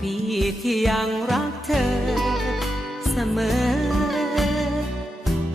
พี่ที่ยังรักเธอ เสมอ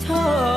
โช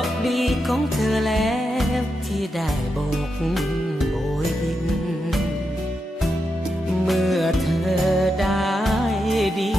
คดีของเธอแล้วที่ได้โบกโบยบิน เมื่อเธอได้ดี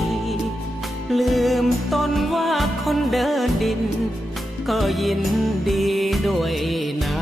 ลืมตนว่าคนเดินดิน ก็ยินดีด้วยนา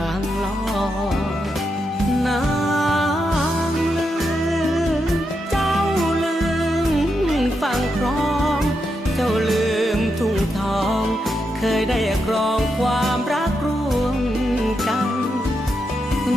ังครอง เจ้าลืมทุ่งทอง เคยได้ครองความรักร่วมกัน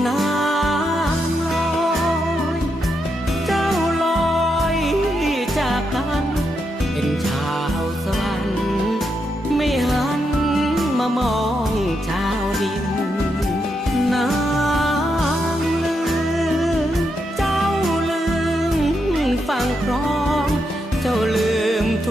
นางลอยเจ้าลอยจากกัน เป็นชาวสวรรค์ไม่หันมามองชาวดิน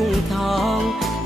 ทุ่งทอง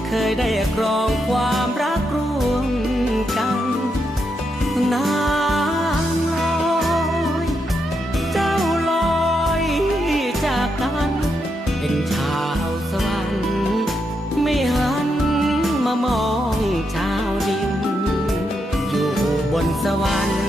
เคยได้ครองความรักร่วมกันนางลอยเจ้าลอยจากกันเป็นชาวสวรรค์ไม่หันมามองชาวดิน อยู่บนสวรรค์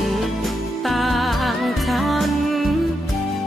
ต่างชั้น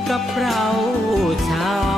กับเราชาว